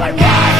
I ride.